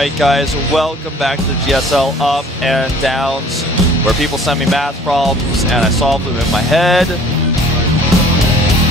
Alright guys, welcome back to the GSL Up and Downs, where people send me math problems and I solve them in my head.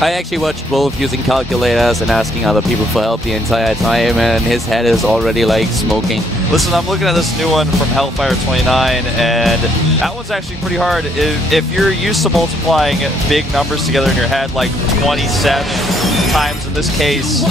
I actually watched Wolf using calculators and asking other people for help the entire time, and his head is already like smoking. Listen, I'm looking at this new one from Hellfire 29, and that one's actually pretty hard. If, if you're used to multiplying big numbers together in your head, like 27 times in this case,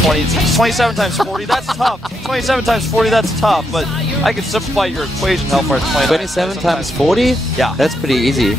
20, 27 times 40, that's tough. 27 times 40, that's tough, but I can simplify your equation, Hellfire 29. 27 times 40? Yeah. That's pretty easy.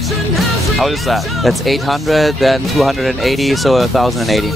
How is that? That's 800, then 280, so 1080.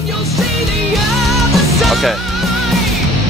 Okay.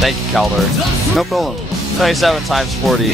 Thank you, Khaldor. No problem. 27 times 40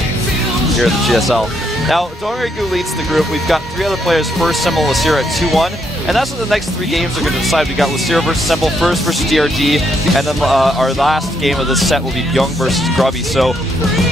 here at the GSL. Now, Dongraegu leads the group. We've got three other players, first Symbol, Losira at 2-1. And that's what the next three games are going to decide. we got Losira versus Symbol, first versus DRG, and then uh, our last game of this set will be Young versus Grubby. So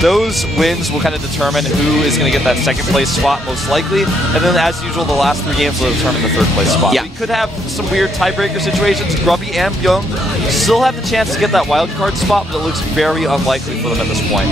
those wins will kind of determine who is going to get that second place spot most likely. And then, as usual, the last three games will determine the third place spot. Yeah. We could have some weird tiebreaker situations. Grubby and Young still have the chance to get that wild card spot, but it looks very unlikely for them at this point.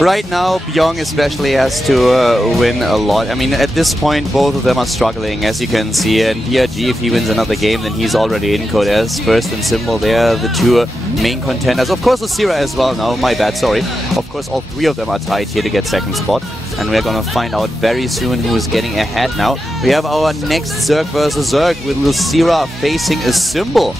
Right now, Byung especially has to uh, win a lot. I mean, at this point, both of them are struggling, as you can see. And DRG, if he wins another game, then he's already in Code S. First and Symbol, they're the two main contenders. Of course, Losira as well. No, my bad, sorry. Of course, all three of them are tied here to get second spot. And we're gonna find out very soon who is getting ahead now. We have our next Zerg versus Zerg with Losira facing a Symbol.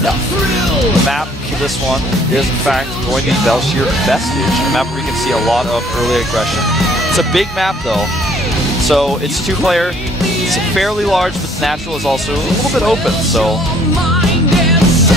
The map for this one is in fact going to be Bel'Shir Vestige, a map where you can see a lot of early aggression. It's a big map though, so it's two player, it's fairly large, but the natural is also a little bit open, so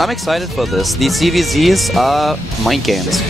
I'm excited for this. These ZvZs are mind games.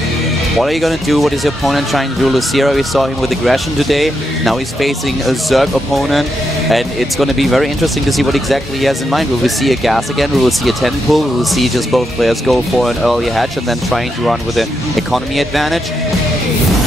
What are you gonna do? What is your opponent trying to do? Losira, we saw him with aggression today. Now he's facing a Zerg opponent, and it's gonna be very interesting to see what exactly he has in mind. Will we see a gas again? Will we see a 10 pull? Will we see just both players go for an early hatch and then trying to run with an economy advantage?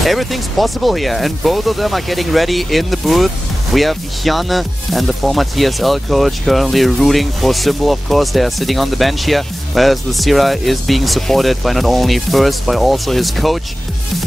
Everything's possible here, and both of them are getting ready in the booth. We have Janne and the former TSL coach currently rooting for Symbol, of course. They are sitting on the bench here, whereas Losira is being supported by not only first, but also his coach,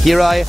Hirai.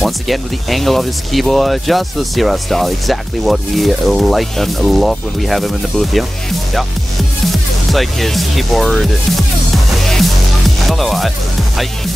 Once again with the angle of his keyboard, just the Losira style. Exactly what we like and love when we have him in the booth here. yeah. It's like his keyboard, I don't know, I, I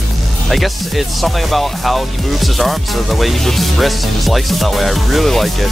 I guess it's something about how he moves his arms or the way he moves his wrists. He just likes it that way. I really like it.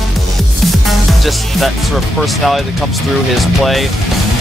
Just that sort of personality that comes through his play.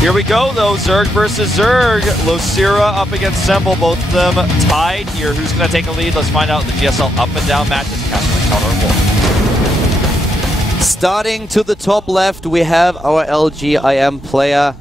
Here we go, though. Zerg versus Zerg. Losira up against Symbol. Both of them tied here. Who's going to take a lead? Let's find out the GSL up and down matches. Castle Counter Wolf. Starting to the top left, we have our LGIM player.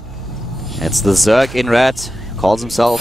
It's the Zerg in red. Calls himself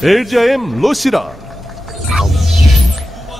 LGIM Losira.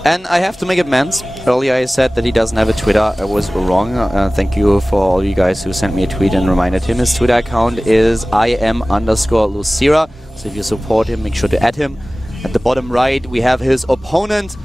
And I have to make amends. Earlier I said that he doesn't have a Twitter. I was wrong. Uh, thank you for all you guys who sent me a tweet and reminded him. His Twitter account is im underscore Losira. So if you support him, make sure to add him. At the bottom right, we have his opponent.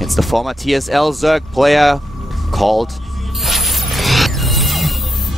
It's the former TSL Zerg player called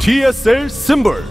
TSL Symbol.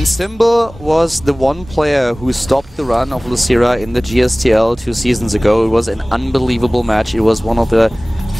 And Symbol was the one player who stopped the run of Losira in the GSTL two seasons ago. It was an unbelievable match. It was one of the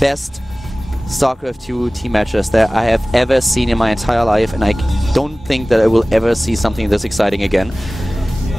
best StarCraft 2 team matches that I have ever seen in my entire life, and I don't think that I will ever see something this exciting again.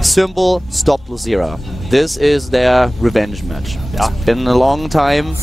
Symbol stopped Losira. This is their revenge match. Yeah. It's been a long time.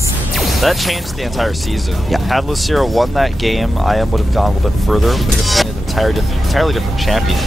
That changed the entire season. Yeah. Had Losira won that game, IM would have gone a little bit further, would have seen an entire diff entirely different champion.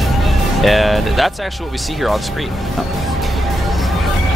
And that's actually what we see here on screen.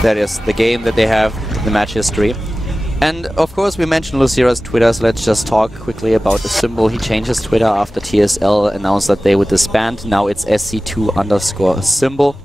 That is the game that they have, the match history. And of course, we mentioned Losira's Twitter, so let's just talk quickly about the symbol. He changed his Twitter after TSL announced that they would disband. Now it's SC2 underscore symbol.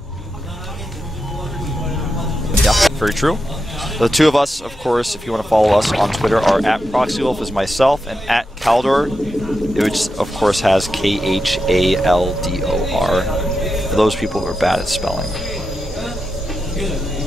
Yeah, very true. The two of us, of course, if you want to follow us on Twitter, are at ProxyWolf is myself and at Khaldor, which of course has K H A L D O R. For those people who are bad at spelling.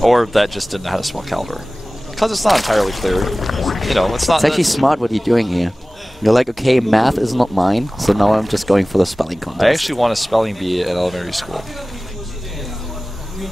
Or that just didn't know how to spell Khaldor. Because it's not entirely clear. You know, it's not. It's actually smart what you're doing here. You're like, okay, math is not mine, so now I'm just going for the spelling contest. I actually want a spelling bee at elementary school.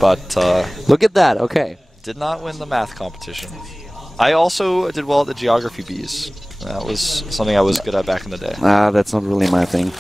but uh, Look at that. Okay. Did not win the math competition. I also did well at the geography bees. That was something I was good at back in the day. Ah, that's not really my thing.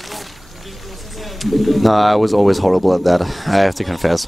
No, I was always horrible at that. I have to confess.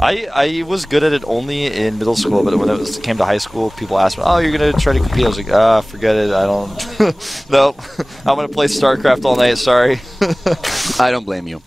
I, I was good at it only in middle school, but when it was, came to high school, people asked me, "Oh, you're gonna try to compete?" I was like, "Ah, forget it. I don't. nope. I'm gonna play StarCraft all night. Sorry." I don't blame you.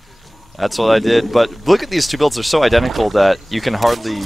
That's what I did. But look at these two builds; they're so identical that you can hardly,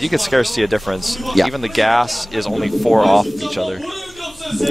you can scarce see a difference. Yeah. Even the gas is only four off of each other.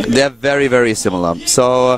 They're very, very similar. So, uh,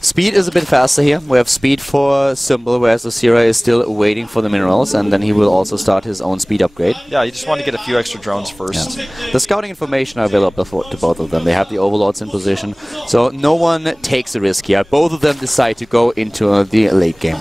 speed is a bit faster here. We have speed for Symbol, whereas Losira is still waiting for the minerals, and then he will also start his own speed upgrade. Yeah, you just want to get a few extra drones first. The scouting information are available for, to both of them. They have the overlords in position, so no one takes a risk here. Both of them decide to go into uh, the late game.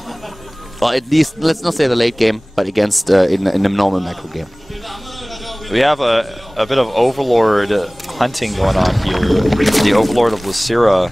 Or at least, let's not say the late game, but against uh, in, in the normal macro game. We have a, a bit of Overlord hunting going on here. The Overlord of Losira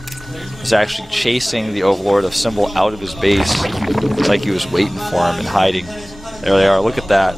is actually chasing the Overlord of Symbol out of his base. It's like he was waiting for him and hiding. There they are. Look at that.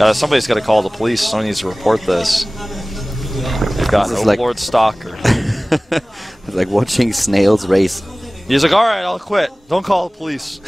Uh, somebody's got to call the police. Someone needs to report this. They've got an This is like- Overlord stalker. It's like watching snails race. He's like, all right, I'll quit. Don't call the police.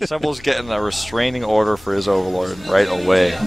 Symbol's getting a restraining order for his Overlord right away.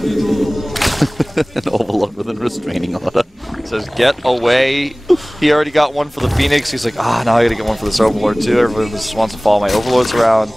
An overlord with a restraining order. says get away. He already got one for the Phoenix. He's like, ah, now I gotta get one for this Overlord too. Everyone just wants to follow my Overlords around.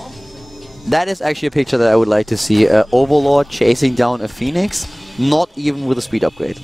That is actually a picture that I would like to see. Uh, overlord chasing down a phoenix, not even with a speed upgrade.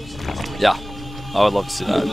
Yeah, I would love to see that.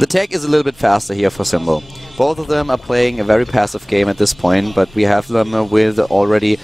The tech is a little bit faster here for Symbol. Both of them are playing a very passive game at this point, but we have them with already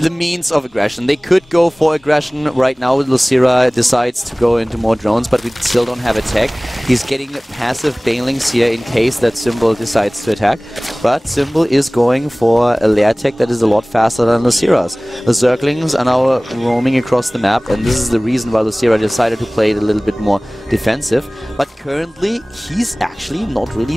the means of aggression. They could go for aggression right now. Losira decides to go into more drones, but we still don't have attack. He's getting passive banelings here in case that Symbol decides to attack. But Symbol is going for a lair tech that is a lot faster than Losira's. The Zerglings are now roaming across the map, and this is the reason why Losira decided to play it a little bit more defensive. But currently, he's actually not really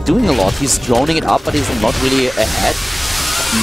doing a lot. He's droning it up, but he's not really ahead.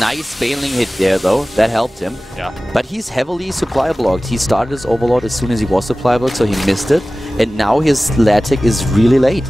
Nice baneling hit there, though. That helped him. Yeah. But he's heavily supply blocked. He started his Overlord as soon as he was supply blocked, so he missed it. And now his lair tech is really late.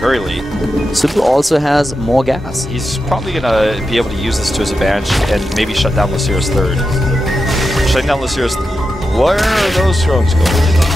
Very late. Symbol also has more gas. He's probably gonna be able to use this to his advantage and maybe shut down Losira's third. Shutting down Losira's. Where are those drones going?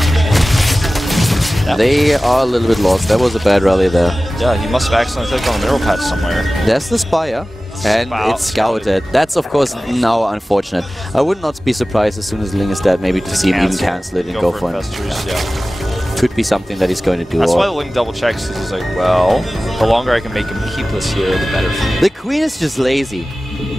They are a little bit lost. That was a bad rally there. Yeah, he must have accidentally clicked on the mineral patch somewhere. There's the Spire. And Wow, it's scouted. That's of course now unfortunate. I would not be surprised as soon as Ling is dead, maybe to see him even cancel it and go, for it. infestors. Yeah. Could be something that he's going to do. That's why the Link double checks. He's like, well, the longer I can make him keep this here, the better for. The Queen is just lazy.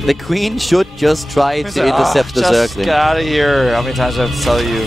The Queen should just try He's to like, intercept "Ah, the just Zergling. get out of here. How many times do I have to tell you?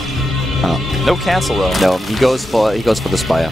Oh. No cancel though. No, he goes for he goes for the Spire.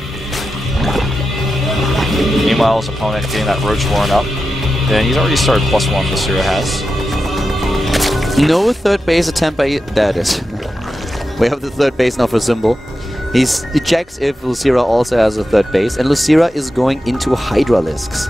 Meanwhile, his opponent getting that Roach Warren up. And he's already started plus one, Losira has. No third base attempt by that is. we have the third base now for Symbol. He's, he checks if Losira also has a third base, and Losira is going into Hydralisks.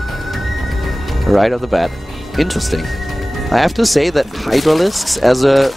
Right off the bat. Interesting. I have to say that Hydralisks as a...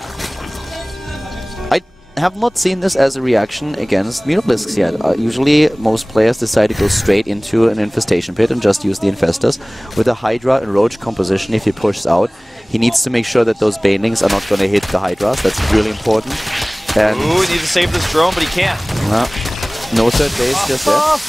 I have not seen this as a reaction against Mutalisks yet. Uh, usually most players decide to go straight into an infestation pit and just use the infestors. With a Hydra and Roach composition, if he pushes out, he needs to make sure that those banelings are not going to hit the Hydras. That's really important. And Ooh, he needs to save this drone, but he can't. uh, no third base just yet.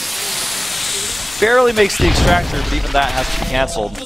Barely makes the extractor, but even that has to be cancelled.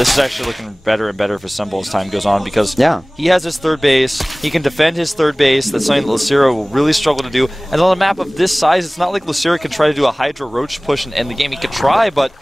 This is actually looking better and better for Symbol as time goes on because Yeah. he has his third base. He can defend his third base. That's something that Losira will really struggle to do. And on a map of this size, it's not like Losira can try to do a Hydra Roach push and end the game. He could try, but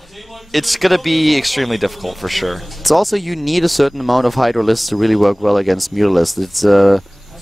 it's going to be extremely difficult for sure. It's also you need a certain amount of Hydralisks to really work well against Mutalisks. It's uh,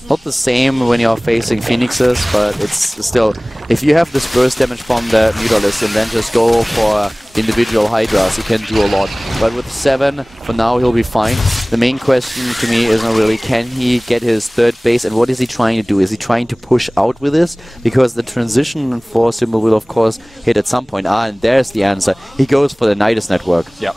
not the same when you're facing Phoenixes, but it's still... If you have this burst damage from the Mutalisk and then just go for individual Hydras, you can do a lot. But with 7, for now he'll be fine. The main question to me is not really can he get his third base and what is he trying to do? Is he trying to push out with this? Because the transition for Symbol will of course hit at some point. Ah, and there's the answer. He goes for the Nidus network. Yeah,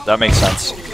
that makes sense.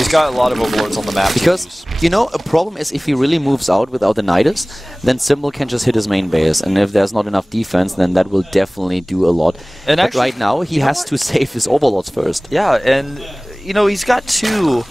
He's got a lot of overlords on the map. Because, you know, a problem is if he really moves out without the Nidus, then Symbol can just hit his main base. And if there's not enough defense, then that will definitely do a lot. And but actually- right now, he has what? to save his overlords first. Yeah, and you know he's got two,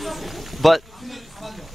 but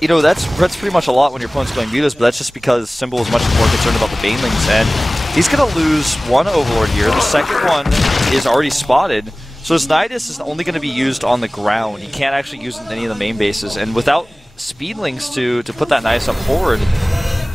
you know that's that's pretty much a lot when your opponent's playing Mutas. But that's just because Symbol is much more concerned about the Banelings, and he's gonna lose one Overlord here. The second one is already spotted. So his Nidus is only going to be used on the ground. He can't actually use it in any of the main bases, and without Speedlings to to put that Nidus up forward,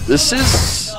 this is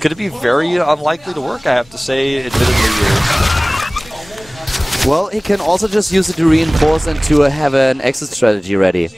going to be very unlikely to work. I have to say, admittedly here. Well, he can also just use it to reinforce and to have an exit strategy ready.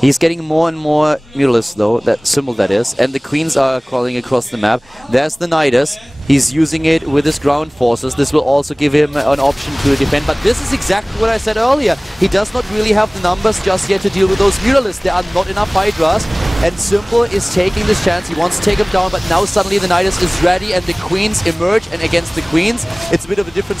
He's getting more and more Mutalisk though, that symbol that is, and the queens are crawling across the map. There's the Nidus. He's using it with his ground forces. This will also give him an option to defend. But this is exactly what I said earlier. He does not really have the numbers just yet to deal with those Mutalisks. There are not enough Hydras. And Symbol is taking this chance. He wants to take him down, but now suddenly the Nidus is ready and the Queens emerge. And against the Queens, it's a bit of a different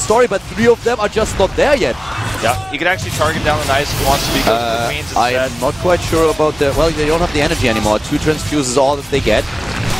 story, but three of them are just not there yet. Yeah, you can actually target down the Nidus if he wants to. Goes for the Uh, Queens I am not quite sure about the... Well, they don't have the energy anymore. Two transfuse is all that they get.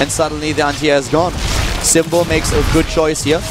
And suddenly the anti is gone. Symbol makes a good choice here.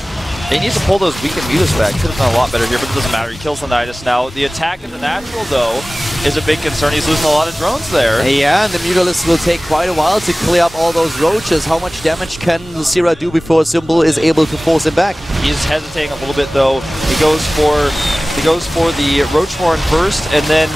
He needs to pull those weakened mutas back. Could have done a lot better here, but it doesn't matter. He kills the Nidus now. The attack in the natural, though, is a big concern. He's losing a lot of drones there. Yeah, and the Mutalisk will take quite a while to clear up all those roaches. How much damage can Losira do before Symbol is able to force him back? He's hesitating a little bit, though. He goes for he goes for the Roach Warren first, and then,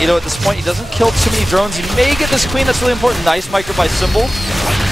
you know, at this point, he doesn't kill too many drones. He may get this queen. That's really important. Nice micro by Symbol.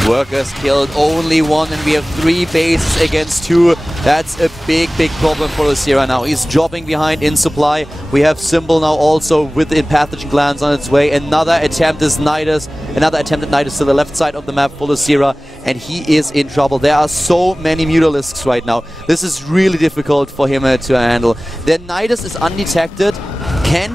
Workers killed only one, and we have three bases against two. That's a big, big problem for Losira now. He's dropping behind in supply. We have Symbol now also with the pathogen glands on its way. Another attempt is Nidus. Another attempt at Nidus to the left side of the map for Losira, and he is in trouble. There are so many Mutalisks right now. This is really difficult for him uh, to handle. The Nidus is undetected. Can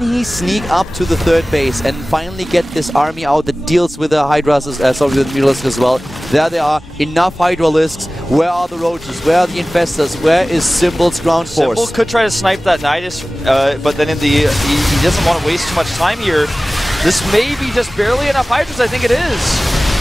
he sneak up to the third base and finally get this army out that deals with the Hydras, as- uh, sorry, with the as well? There they are. Enough Hydralisks. Where are the Roaches? Where are the Infestors? Where is Symbol's ground Symbol force? could try to snipe that Nidus, uh, but then in the he, he doesn't want to waste too much time here. This may be just barely enough Hydras. I think it is.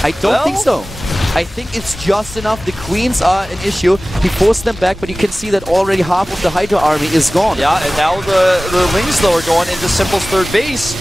I don't Well- think so. I think it's just enough. The Queens are an issue. He forced them back, but you can see that already half of the Hydra army is gone. Yeah, and now the, the though, are going into Symbol's third base.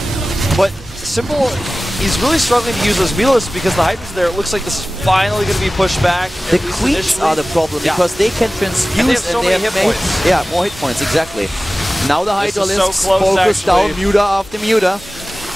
But Symbol, he's really struggling to use those Mutalisks because the Hydra's there. It looks like this is finally going to be pushed back. The Queens initially. are the problem Yeah. because they can transfuse And they have so many hit made- points. Yeah, more hit points, exactly. Now the is so Hydralisks close, focus down actually. Muta after Muta.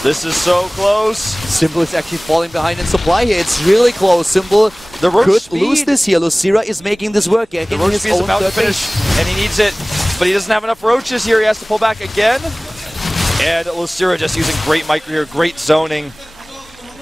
This is so close. Symbol is actually falling behind in supply here. It's really close. Symbol The could speed- lose this here. Losira is making this work. The Roach is about to finish, base. and he needs it, but he doesn't have enough Roaches here. He has to pull back again. And Losira just using great micro here, great zoning.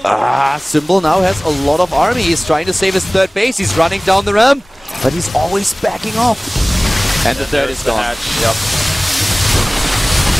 Ah, Symbol now has a lot of army. He's trying to save his third base. He's running down the ramp, but he's always backing off. And the third is the gone. hatch. Yep.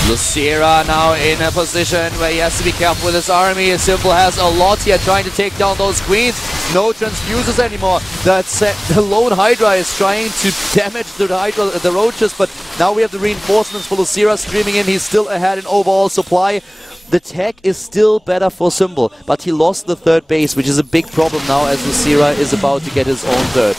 Losira now in a position where he has to be careful with his army. Symbol has a lot here trying to take down those queens. No transfuses anymore. That's uh, the lone Hydra is trying to damage the Hydra, the roaches, but now we have the reinforcements for Losira streaming in. He's still ahead in overall supply. The tech is still better for Symbol, but he lost the third base, which is a big problem now as Losira is about to get his own third.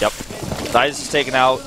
Yep. Dice is taken out.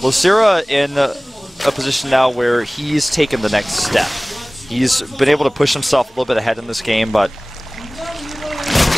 Losira in a a position now where he's taken the next step. He's been able to push himself a little bit ahead in this game, but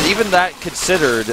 even that considered,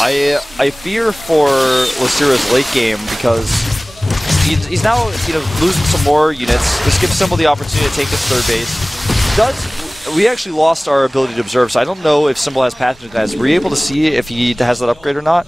I I fear for Losira's late game because he's, he's now you know losing some more units. This gives Symbol the opportunity to take his third base. Does we actually lost our ability to observe, so I don't know if Symbol has pathogen guys. Were you able to see if he has that upgrade or not?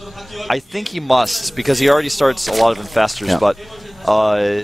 I think he must because he already starts a lot of infestors, Yeah. but uh,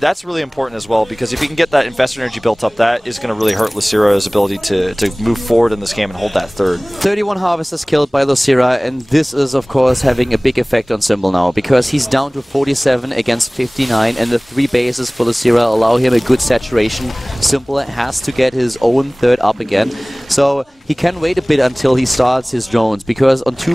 that's really important as well because if he can get that infestor energy built up, that is going to really hurt Losira's ability to, to move forward in this game and hold that third. 31 harvesters killed by Losira, and this is, of course, having a big effect on Symbol now, because he's down to 47 against 59, and the three bases for Losira allow him a good saturation. Symbol has to get his own third up again, so he can wait a bit until he starts his drones, because on two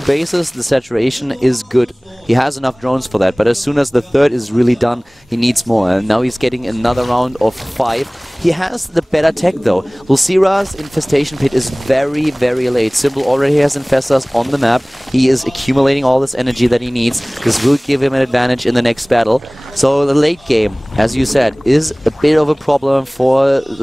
bases, the saturation is good. He has enough drones for that, but as soon as the third is really done, he needs more, and now he's getting another round of five. He has the better tech though. Losira's Infestation Pit is very, very late. Symbol already has Infestors on the map. He is accumulating all this energy that he needs. This will give him an advantage in the next battle. So the late game, as you said, is a bit of a problem for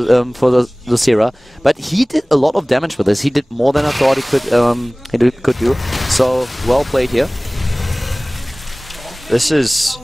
um, for the Losira. But he did a lot of damage with this. He did more than I thought he could um, he could do. So well played here. This is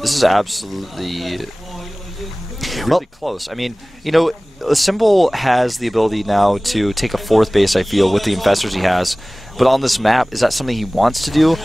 this is absolutely really Well- close. I mean, you know, Symbol has the ability now to take a fourth base. I feel with the infestors he has, but on this map, is that something he wants to do?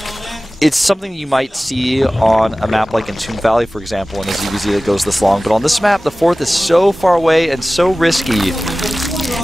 It's something you might see on a map like Entombed Valley, for example, in a ZVZ that goes this long. But on this map, the fourth is so far away and so risky.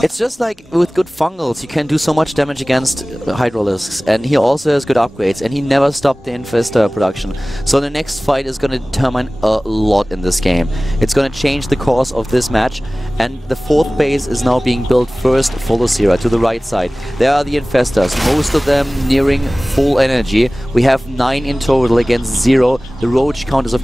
It's just like with good fungals, you can do so much damage against Hydralisks, and he also has good upgrades, and he never stopped the Infestor production. So the next fight is going to determine a lot in this game. It's going to change the course of this match, and the fourth base is now being built first for Losira, to the right side. There are the Infestors, most of them nearing full energy. We have 9 in total against 0. The Roach count is of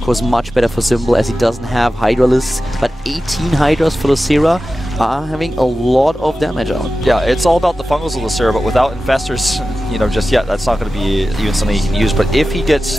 course much better for Symbol as he doesn't have Hydralisks, but 18 Hydras for Losira are having a lot of damage out. Yeah, it's all about the fungals of Losira, but without infestors, you know, just yet, that's not going to be even something he can use. But if he gets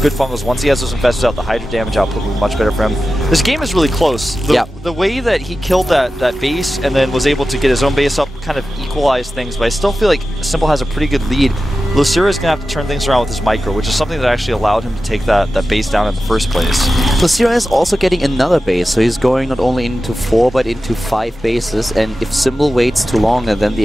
good fungals, once he has those infestors out, the Hydra damage output will be much better for him. This game is really close. The, Yeah. the way that he killed that, that base and then was able to get his own base up kind of equalized things, but I still feel like Symbol has a pretty good lead. Losira is going to have to turn things around with his micro, which is something that actually allowed him to take that, that base down in the first place. Losira is also getting another base, so he's going not only into four but into five bases. And if Symbol waits too long, then the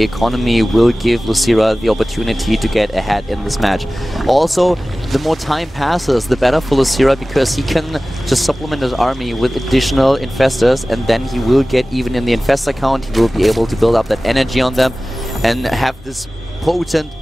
economy will give Losira the opportunity to get ahead in this match. Also, the more time passes, the better for Losira because he can just supplement his army with additional infestors, and then he will get even in the infestor count. He will be able to build up that energy on them and have this potent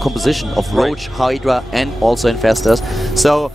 composition of Right. Roach, Hydra, and also infestors. So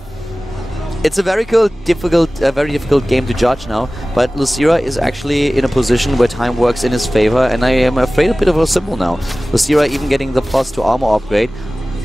it's a very cool, difficult, uh, very difficult game to judge now. But Losira is actually in a position where time works in his favor, and I am afraid a bit of a symbol now. Losira even getting the plus to armor upgrade.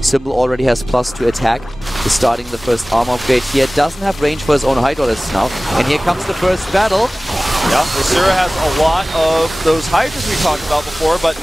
Symbol already has plus to attack. Is starting the first armor upgrade here. Doesn't have range for his own Hydra Hydralisks now. And here comes the first battle. Yeah, Losira has a lot of those Hydras we talked about before, but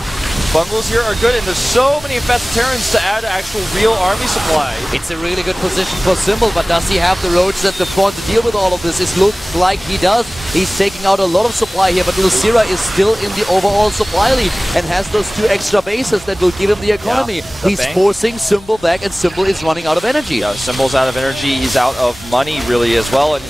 fungals here are good, and there's so many Infested Terrans to add actual real army supply. It's a really good position for Symbol, but does he have the roads at the front to deal with all of this? It looks like he does. He's taking out a lot of supply here, but Losira is still in the overall supply lead and has those two extra bases that will give him the economy. the He's bank. forcing Symbol back, and Symbol is running out of energy. Yeah, Symbol's out of energy, he's out of money really as well, and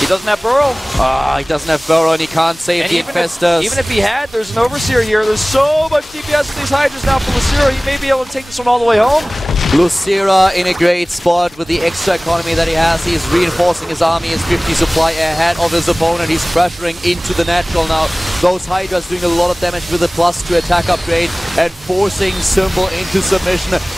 he doesn't have Burrow. Ah, he doesn't have Burrow and he can't save And the even Infestors. if, even if he had, there's an Overseer here. There's so much DPS in these Hydras now for Losira. He may be able to take this one all the way home. Losira in a great spot with the extra economy that he has. He is reinforcing his army, his 50 supply ahead of his opponent. He's pressuring into the natural now. Those Hydras doing a lot of damage with the plus to attack upgrade and forcing Symbol into submission.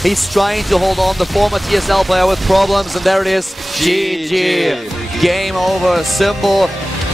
He's trying to hold on the former TSL player with problems, and there it is. GG. Game over. Symbol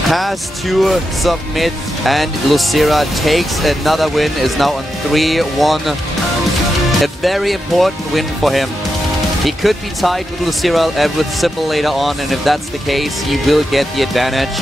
has to submit, and Losira takes another win, is now on 3-1. A very important win for him. He could be tied with Losira uh, with Symbol later on, and if that's the case, he will get the advantage.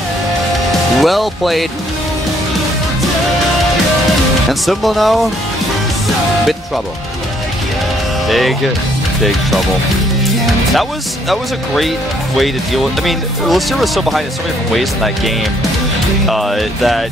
Well played. And Symbol now, bit in trouble. Big, big trouble. That was that was a great way to deal with. I mean, Losira was so behind in so many different ways in that game uh, that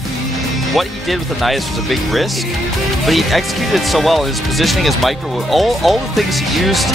what he did with the Nidus was a big risk, but he executed it so well. His positioning, his micro, all all the things he used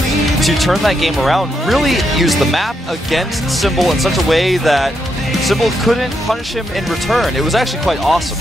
to turn that game around. Really used the map against Symbol in such a way that Symbol couldn't punish him in return. It was actually quite awesome.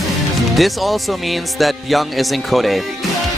This also means that Young is in Code.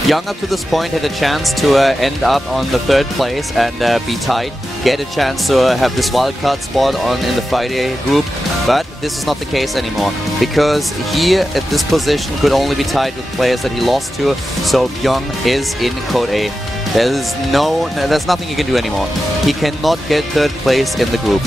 Young up to this point had a chance to uh, end up on the third place and uh, be tied, get a chance to uh, have this wildcard spot on in the Friday group, but this is not the case anymore because he at this position could only be tied with players that he lost to, so Young is in Code A. There is no, there's nothing he can do anymore. He cannot get third place in the group.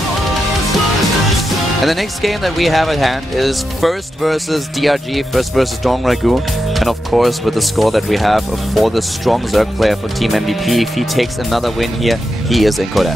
And the next game that we have at hand is First versus DRG, First versus Dongraegu. And of course, with the score that we have for the strong Zerg player for Team MVP, if he takes another win here, he is in Code.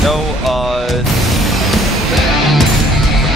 No, uh,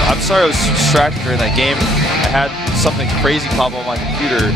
I'm sorry I was distracted during that game. I had something crazy pop on my computer.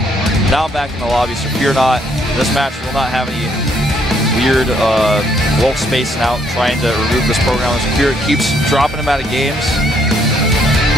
Now I'm back in the lobby, so fear not. This match will not have any weird uh, wolf spacing out trying to remove this program. As Fear keeps dropping him out of games.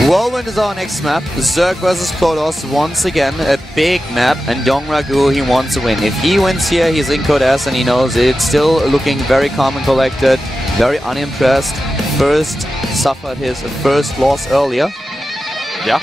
Whirlwind is our next map. Zerg versus Klodos once again, a big map, and Dongraegu, he wants to win. If he wins here, he's in Code S and he knows it's still looking very calm and collected, very unimpressed. First suffered his first loss earlier. Yeah.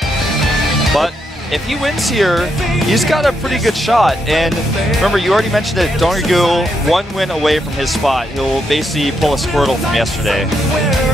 But if he wins here, he's got a pretty good shot. And remember, you already mentioned that Dongraegu, one win away from his spot, he'll basically pull a Squirtle from yesterday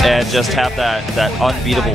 and just have that, that unbeatable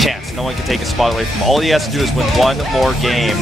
chance. No one can take a spot away from him. All he has to do is win one more game.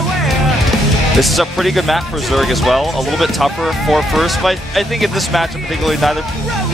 This is a pretty good map for Zerg as well. A little bit tougher for first, but I think in this matchup particularly, neither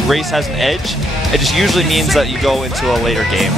race has an edge. It just usually means that you go into a later game.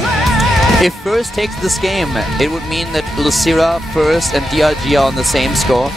If First takes this game, it would mean that Losira, First, and DRG are on the same score.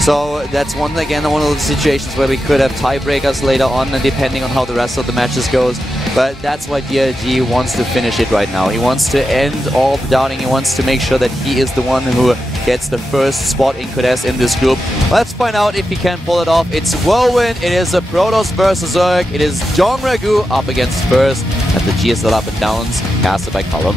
So that's one again one of the situations where we could have tiebreakers later on, depending on how the rest of the matches goes. But that's why DRG wants to finish it right now. He wants to end all the doubting. He wants to make sure that he is the one who gets the first spot in Code S in this group. Let's find out if he can pull it off. It's Whirlwind. It is a Protoss versus Zerg. It is Dongraegu up against First, and the GSL up and downs casted by Colin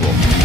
Wolf.